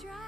try.